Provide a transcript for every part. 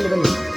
面那个女。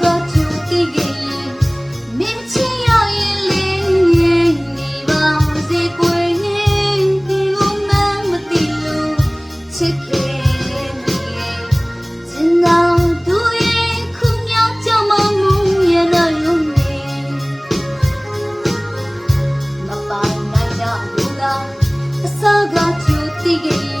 အစောကသူသိကြ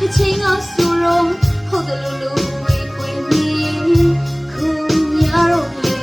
တချင်းကဆူရောဟုတ်တယ်လို့လူဝေးပွင့်နေခုံရတော့လေ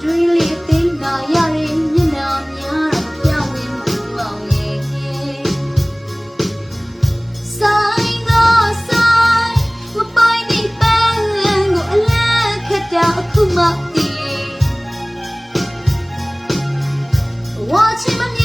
တွေးလေသိနာရရင်မျက်နှာများတော့ပြောင်းဝင်မှုအောင်ရဲ့ဆိုင်တော့ဆိုင်မပိုင်ဒီပန်းကိုအလက်ခတ်တာအခုမှတည် Watching my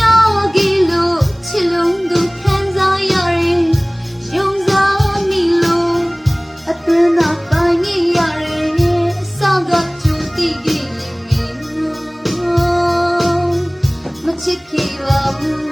you.